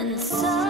And so